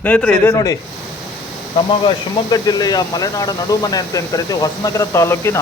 ಸ್ನೇಹಿತರೆ ಇದೆ ನೋಡಿ. ನಮ್ಮ ಶಿವಮೊಗ್ಗ ಜಿಲ್ಲೆಯ ಮಲೆನಾಡ ನಡುಮನೆ ಅಂತ ಏನು ಕರಿತೀವಿ ಹೊಸನಗರ ತಾಲೂಕಿನ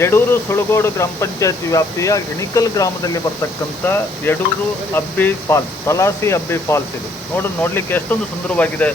ಯಡೂರು ಸುಳಗೋಡು ಗ್ರಾಮ ಪಂಚಾಯತಿ ವ್ಯಾಪ್ತಿಯ ಇಣಿಕಲ್ ಗ್ರಾಮದಲ್ಲಿ ಬರ್ತಕ್ಕಂಥ ಯಡೂರು ಅಬ್ಬಿ ಫಾಲ್ಸ್ ತಲಾಸಿ ಅಬ್ಬಿ ಫಾಲ್ಸ್ ಇದು. ನೋಡು ನೋಡಲಿಕ್ಕೆ ಎಷ್ಟೊಂದು ಸುಂದರವಾಗಿದೆ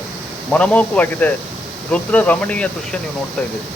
ಮನಮೋಹಕವಾಗಿದೆ ರುದ್ರ ರಮಣೀಯ ದೃಶ್ಯ ನೀವು ನೋಡ್ತಾ ಇದ್ದೀರಿ.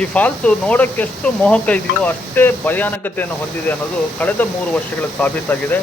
ಈ ಫಾಲ್ಸು ನೋಡೋಕ್ಕೆ ಎಷ್ಟು ಮೋಹಕ ಇದೆಯೋ ಅಷ್ಟೇ ಭಯಾನಕತೆಯನ್ನು ಹೊಂದಿದೆ ಅನ್ನೋದು ಕಳೆದ ಮೂರು ವರ್ಷಗಳ ಸಾಬೀತಾಗಿದೆ.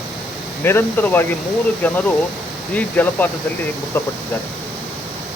ನಿರಂತರವಾಗಿ ಮೂರು ಜನರು ಈ ಜಲಪಾತದಲ್ಲಿ ಮೃತಪಟ್ಟಿದ್ದಾರೆ.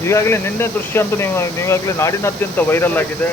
ಈಗಾಗಲೇ ನಿನ್ನೆ ದೃಶ್ಯ ಅಂತೂ ನೀವು, ನೀವಾಗಲೇ ನಾಡಿನಾದ್ಯಂತ ವೈರಲ್ ಆಗಿದೆ.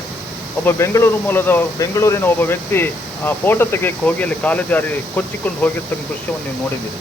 ಒಬ್ಬ ಬೆಂಗಳೂರು ಮೂಲದ, ಬೆಂಗಳೂರಿನ ಒಬ್ಬ ವ್ಯಕ್ತಿ ಆ ಫೋಟೋ ತೆಗೆಯಕ್ಕೆ ಹೋಗಿ ಅಲ್ಲಿ ಕಾಲು ಜಾರಿ ಕೊಚ್ಚಿಕೊಂಡು ಹೋಗಿರ್ತಕ್ಕಂಥ ದೃಶ್ಯವನ್ನು ನೀವು ನೋಡಿದ್ದೀರಿ.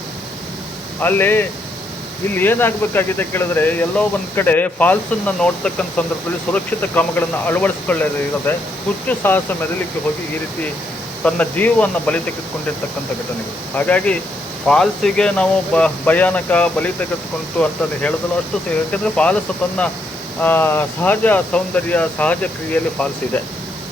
ಅಲ್ಲಿ ಇಲ್ಲಿ ಏನಾಗಬೇಕಾಗಿದೆ ಕೇಳಿದ್ರೆ ಎಲ್ಲೋ ಒಂದು ಕಡೆ ಫಾಲ್ಸನ್ನು ನೋಡ್ತಕ್ಕಂಥ ಸಂದರ್ಭದಲ್ಲಿ ಸುರಕ್ಷಿತ ಕ್ರಮಗಳನ್ನು ಇರದೆ ಹುಚ್ಚು ಸಾಹಸ ಮೆದಲಿಕ್ಕೆ ಹೋಗಿ ಈ ರೀತಿ ತನ್ನ ಜೀವವನ್ನು ಬಲಿ ತೆಗೆದುಕೊಂಡಿರ್ತಕ್ಕಂಥ ಘಟನೆಗಳು. ಹಾಗಾಗಿ ಫಾಲ್ಸಿಗೆ ನಾವು ಬ, ಭಯಾನಕ ಬಲಿ ತೆಗೆದುಕೊಂಡು ಅಂತ ಹೇಳಿದ್ರು ಅಷ್ಟು ಯಾಕೆಂದರೆ ಫಾಲ್ಸ್ ತನ್ನ ಸಹಜ ಸೌಂದರ್ಯ, ಸಹಜ ಕ್ರಿಯೆಯಲ್ಲಿ ಫಾಲ್ಸ್ ಇದೆ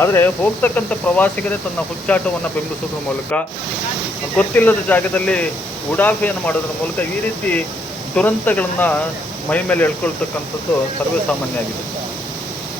ಆದರೆ ಹೋಗ್ತಕ್ಕಂಥ ಪ್ರವಾಸಿಗರೇ ತನ್ನ ಹುಚ್ಚಾಟವನ್ನು ಬಿಂಬಿಸೋದ್ರ ಮೂಲಕ, ಗೊತ್ತಿಲ್ಲದ ಜಾಗದಲ್ಲಿ ಉಡಾಫೆಯನ್ನು ಮಾಡೋದ್ರ ಮೂಲಕ ಈ ರೀತಿ ದುರಂತಗಳನ್ನು ಮೈ ಮೇಲೆ ಎಳ್ಕೊಳ್ತಕ್ಕಂಥದ್ದು ಸರ್ವೇಸಾಮಾನ್ಯ ಆಗಿದೆ.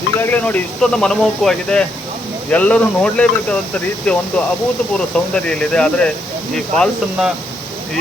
ಈಗಾಗಲೇ ನೋಡಿ, ಇಷ್ಟೊಂದು ಮನಮೋಹಕವಾಗಿದೆ. ಎಲ್ಲರೂ ನೋಡಲೇಬೇಕಾದಂಥ ರೀತಿಯ ಒಂದು ಅಭೂತಪೂರ್ವ ಸೌಂದರ್ಯ ಇಲ್ಲಿದೆ ಆದರೆ ಈ ಫಾಲ್ಸನ್ನು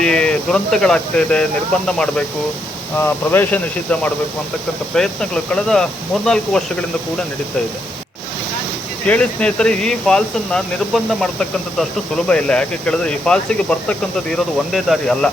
ಈ ದುರಂತಗಳಾಗ್ತಾ ಇದೆ, ನಿರ್ಬಂಧ ಮಾಡಬೇಕು ಪ್ರವೇಶ ನಿಷಿದ್ಧ ಮಾಡಬೇಕು ಅಂತಕ್ಕಂಥ ಪ್ರಯತ್ನಗಳು ಕಳೆದ ಮೂರ್ನಾಲ್ಕು ವರ್ಷಗಳಿಂದ ಕೂಡ ನಡೀತಾ ಇದೆ. ಕೇಳಿ ಸ್ನೇಹಿತರೆ, ಈ ಫಾಲ್ಸನ್ನು ನಿರ್ಬಂಧ ಮಾಡ್ತಕ್ಕಂಥದ್ದು ಅಷ್ಟು ಸುಲಭ ಇಲ್ಲ. ಯಾಕೆ ಕೇಳಿದ್ರೆ ಈ ಫಾಲ್ಸಿಗೆ ಬರ್ತಕ್ಕಂಥದ್ದು ಇರೋದು ಒಂದೇ ದಾರಿ ಅಲ್ಲ.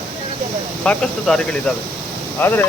ಸಾಕಷ್ಟು ದಾರಿಗಳಿದ್ದಾವೆ. ಆದರೆ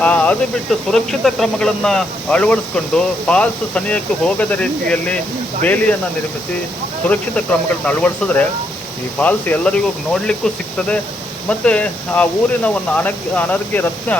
ಅದು ಬಿಟ್ಟು ಸುರಕ್ಷಿತ ಕ್ರಮಗಳನ್ನು ಅಳವಡಿಸ್ಕೊಂಡು ಫಾಲ್ಸ್ ಸನಿಹಕ್ಕೆ ಹೋಗದ ರೀತಿಯಲ್ಲಿ ಬೇಲಿಯನ್ನು ನಿರ್ಮಿಸಿ ಸುರಕ್ಷಿತ ಕ್ರಮಗಳನ್ನು ಅಳವಡಿಸಿದ್ರೆ ಈ ಫಾಲ್ಸ್ ಎಲ್ಲರಿಗೂ ನೋಡಲಿಕ್ಕೂ ಸಿಗ್ತದೆ. ಮತ್ತು ಆ ಊರಿನ ಒಂದು ಅನಗ್ ಅನರ್ಘ್ಯ ರತ್ನ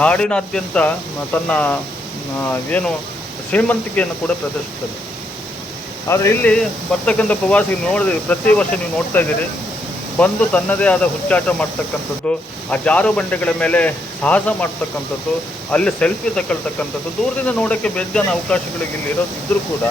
ನಾಡಿನಾದ್ಯಂತ ತನ್ನ ಏನು ಶ್ರೀಮಂತಿಕೆಯನ್ನು ಕೂಡ ಪ್ರದರ್ಶಿಸ್ತದೆ ಆದರೆ ಇಲ್ಲಿ ಬರ್ತಕ್ಕಂಥ ಪ್ರವಾಸಿ ನೋಡಿದ್ರಿ ಪ್ರತಿ ವರ್ಷ ನೀವು ನೋಡ್ತಾ ಇದ್ದೀರಿ. ಬಂದು ತನ್ನದೇ ಆದ ಹುಚ್ಚಾಟ ಮಾಡ್ತಕ್ಕಂಥದ್ದು, ಆ ಜಾರು ಬಂಡೆಗಳ ಮೇಲೆ ಸಾಹಸ ಮಾಡ್ತಕ್ಕಂಥದ್ದು, ಅಲ್ಲಿ ಸೆಲ್ಫಿ ತಗೊಳ್ತಕ್ಕಂಥದ್ದು, ದೂರದಿಂದ ನೋಡೋಕ್ಕೆ ಬೇಜಾನ ಅವಕಾಶಗಳಿಗೆ ಇಲ್ಲಿ ಇರೋದು ಕೂಡ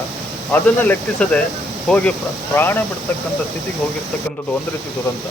ಅದನ್ನು ಲೆಕ್ಕಿಸದೆ ಹೋಗಿ ಪ್ರ- ಪ್ರಾಣ ಬಿಡ್ತಕ್ಕಂಥ ಸ್ಥಿತಿಗೆ ಹೋಗಿರ್ತಕ್ಕಂಥದ್ದು ಒಂದು ರೀತಿ ದುರಂತ.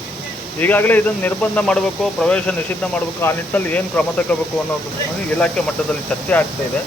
ಈಗಾಗಲೇ ಇದನ್ನು ನಿರ್ಬಂಧ ಮಾಡಬೇಕು, ಪ್ರವೇಶ ನಿಷಿದ್ಧ ಮಾಡಬೇಕು, ಆ ನಿಟ್ಟಿನಲ್ಲಿ ಏನು ಕ್ರಮ ತಗೋಬೇಕು ಅನ್ನೋದು ಇಲಾಖೆ ಮಟ್ಟದಲ್ಲಿ ಚರ್ಚೆ ಆಗ್ತಾ ಇದೆ.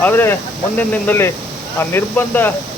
ಆದರೆ ಮುಂದಿನ ದಿನದಲ್ಲಿ ಆ ನಿರ್ಬಂಧ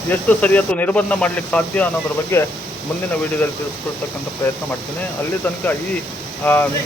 ಎಷ್ಟು ಸರಿ ಅಥವಾ ನಿರ್ಬಂಧ ಮಾಡಲಿಕ್ಕೆ ಸಾಧ್ಯ ಅನ್ನೋದ್ರ ಬಗ್ಗೆ ಮುಂದಿನ ವಿಡಿಯೋದಲ್ಲಿ ತಿಳಿಸ್ಕೊಳ್ತಕ್ಕಂಥ ಪ್ರಯತ್ನ ಮಾಡ್ತೀನಿ. ಅಲ್ಲಿ ತನಕ ಈ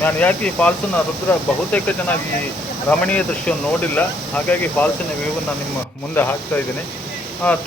ನಾನು ಯಾಕೆ ಈ ಫಾಲ್ಸನ್ನ ರುದ್ರ ಬಹುತೇಕ ಜನ ಈ ರಮಣೀಯ ದೃಶ್ಯವನ್ನು ನೋಡಿಲ್ಲ. ಹಾಗಾಗಿ ಫಾಲ್ಸಿನ ವ್ಯೂವನ್ನು ನಿಮ್ಮ ಮುಂದೆ ಹಾಕ್ತಾ ಇದ್ದೀನಿ.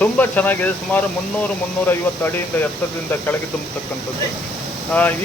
ತುಂಬ ಚೆನ್ನಾಗಿದೆ. ಸುಮಾರು ಮುನ್ನೂರು, ಮುನ್ನೂರೈವತ್ತು ಅಡಿಯಿಂದ ಎತ್ತರದಿಂದ ಕೆಳಗೆ ತುಂಬತಕ್ಕಂಥದ್ದು.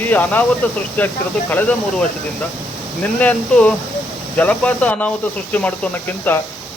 ಈ ಅನಾಹುತ ಸೃಷ್ಟಿಯಾಗ್ತಿರೋದು ಕಳೆದ ಮೂರು ವರ್ಷದಿಂದ. ನಿನ್ನೆ ಅಂತೂ ಜಲಪಾತ ಅನಾಹುತ ಸೃಷ್ಟಿ ಮಾಡ್ತು ಅನ್ನೋಕ್ಕಿಂತ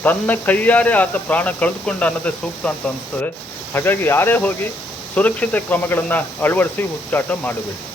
ತನ್ನ ಕೈಯಾರೆ ಆತ ಪ್ರಾಣ ಕಳೆದುಕೊಂಡ ಅನ್ನೋದೇ ಸೂಕ್ತ ಅಂತ ಅನಿಸ್ತದೆ. ಹಾಗಾಗಿ ಯಾರೇ ಹೋಗಿ ಸುರಕ್ಷಿತ ಕ್ರಮಗಳನ್ನು ಅಳವಡಿಸಿ ಹುಚ್ಚಾಟ ಮಾಡಬೇಕು